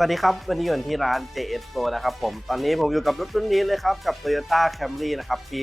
สวัสดีครับ วันนี้อยู่ที่ร้าน JS Pro นะครับผม ตอนนี้ผมอยู่กับรถรุ่นนี้เลยครับ กับ Toyota Camry นะครับ ปี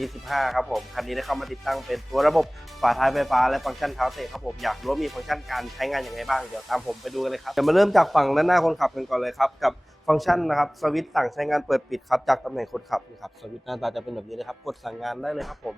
2025 ครับผม คันนี้ได้เข้ามาติดตั้งเป็นตัวระบบฝาท้ายไฟฟ้าและฟังก์ชันเท้าเตะครับผม อยากรู้ว่ามีฟังก์ชันการใช้งานอย่างไรบ้าง เดี๋ยวตามผมไปดูกันเลยครับ เดี๋ยวมาเริ่มจากฝั่งด้านหน้าคนขับกันก่อนเลยครับ กับฟังก์ชันนะครับ สวิตช์สั่งใช้งานเปิดปิดครับ จากตำแหน่งคนขับนะครับ สวิตช์หน้าตาจะเป็นแบบนี้เลยครับ กดสั่งงานได้เลยครับผม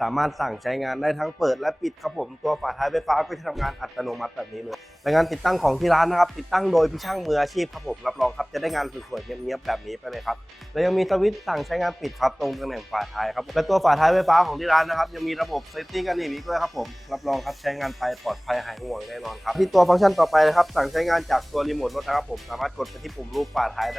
สามารถสั่งใช้งานได้ทั้งเปิดและปิดครับผมตัวฝาท้ายไฟฟ้าก็จะทำงานอัตโนมัติแบบนี้เลยและงานติดตั้งของที่ร้านนะครับ ติดตั้งโดยพี่ช่างมืออาชีพครับผมรับรองครับจะได้งานสวยๆเนียบๆแบบนี้ไปเลยครับและยังมีสวิตช์สั่งใช้งานปิดครับตรงตำแหน่งฝาท้ายครับและตัวฝาท้ายไฟฟ้าของที่ร้านนะครับยังมีระบบเซฟตี้กันนีบอีกด้วยครับผมรับรองครับใช้งานไปปลอดภัยหายห่วงแน่นอนครับที่ตัวฟังก์ชันต่อไปนะครับสั่งใช้งานจากตัวรีโมทรถนะครับผมสามารถกดไปที่ปุ่มรูปฝาท้ายไ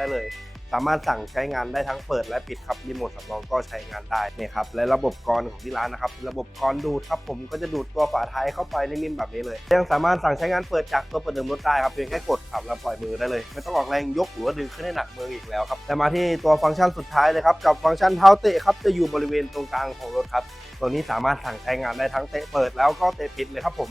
ด้เลย สามารถสั่งใช้งานได้ทั้งเปิดและปิดครับรีโมทสำรองก็ใช้งานได้เนี่ยครับและระบบกรของที่ร้านนะครับระบบกรดูดครับผมก็จะดูดตัวฝาท้ายเข้าไปนิ่มๆแบบนี้เลยยังสามารถสั่งใช้งานเปิดจากตัวเปิดเดิมรถได้ครับเพียงแค่กดขับแล้วปล่อยมือได้เลย ไม่ต้องออกแรงยกหรือว่าดึงขึ้นให้หนักมืออีกแล้วครับแต่มาที่ตัวฟังก์ชันสุดท้ายเลยครับกับฟังก์ชันเท้าเตะครับจะอยู่บริเวณตรงกลางของรถครับตัวนี้สามารถสั่งใช้งานได้ทั้งเตะเปิดแล้วก็เตะปิดเลยครับผม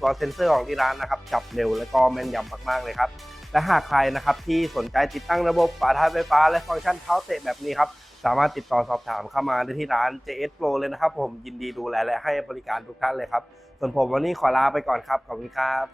ตัวเซ็นเซอร์ของที่ร้านนะครับจับเร็วและก็แม่นยำมากๆเลยครับ และหากใครนะครับที่สนใจติดตั้งระบบฝาท้ายไฟฟ้า และฟังก์ชันเท้าเตะแบบนี้ครับสามารถติดต่อสอบถามเข้ามาได้ที่ร้าน JS Pro เลยนะครับ ผมยินดีดูแลและให้บริการทุกท่านเลยครับ ส่วนผมวันนี้ขอลาไปก่อนครับ ขอบคุณครับ